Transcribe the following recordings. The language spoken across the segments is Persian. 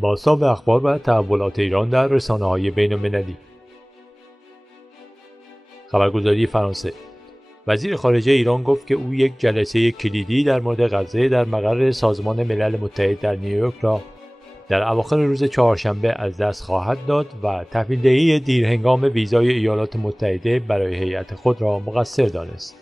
باسا اخبار و تحولات ایران در رسانه های بین المللی خبرگزاری فرانسه وزیر خارجه ایران گفت که او یک جلسه کلیدی در مورد غزه در مقر سازمان ملل متحد در نیویورک را در اواخر روز چهارشنبه از دست خواهد داد و تحویل دهی دیرهنگام ویزای ایالات متحده برای هیئت خود را مقصر دانست.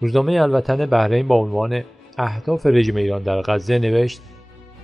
روزنامه الوطن بحرین با عنوان اهداف رژیم ایران در غزه نوشت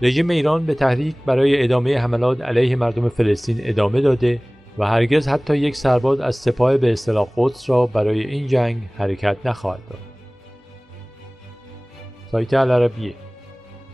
رژیم ایران به تحریک برای ادامه حملات علیه مردم فلسطین ادامه داده و هرگز حتی یک سرباز از سپاه به اصطلاح قدس را برای این جنگ حرکت نخواهد داد. سایت العربیه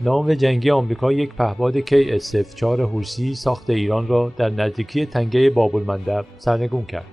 نام جنگی آمریکا یک پهباد KS-4 حوسی ساخت ایران را در نزدیکی تنگه بابالمندب سرنگون کرد.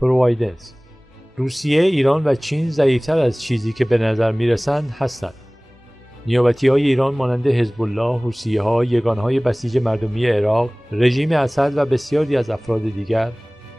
Providence روسیه، ایران و چین ضعیفتر از چیزی که به نظر می‌رسند هستند. نیابتی های ایران مانند حزب الله، حوثی ها، یگان های بسیج مردمی عراق، رژیم اسد و بسیاری از افراد دیگر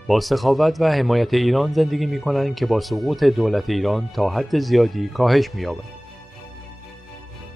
با سخاوت و حمایت ایران زندگی می کنند که با سقوط دولت ایران تا حد زیادی کاهش می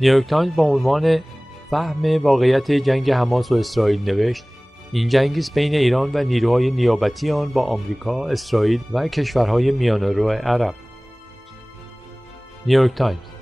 نیویورک تایمز با عنوان فهم واقعیت جنگ حماس و اسرائیل نوشت این جنگی است بین ایران و نیروهای نیابتی آن با آمریکا، اسرائیل و کشورهای میانه‌رو عرب. نیویورک تایمز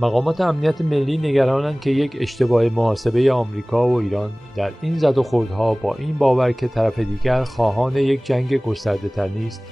مقامات امنیت ملی نگرانند که یک اشتباه محاسبه آمریکا و ایران در این زد و خوردها با این باور که طرف دیگر خواهان یک جنگ گسترده تر نیست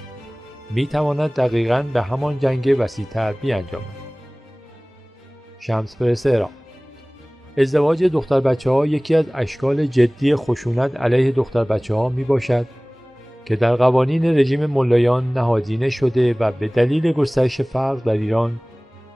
می تواند دقیقا به همان جنگ وسیعتر بیانجامد. شمس پرس ایران ازدواج دختر بچه ها یکی از اشکال جدی خشونت علیه دختر بچه ها می باشد که در قوانین رژیم ملایان نهادینه شده و به دلیل گسترش فرق در ایران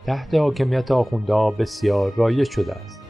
تحت حاکمیت آخونده بسیار رایج شده است.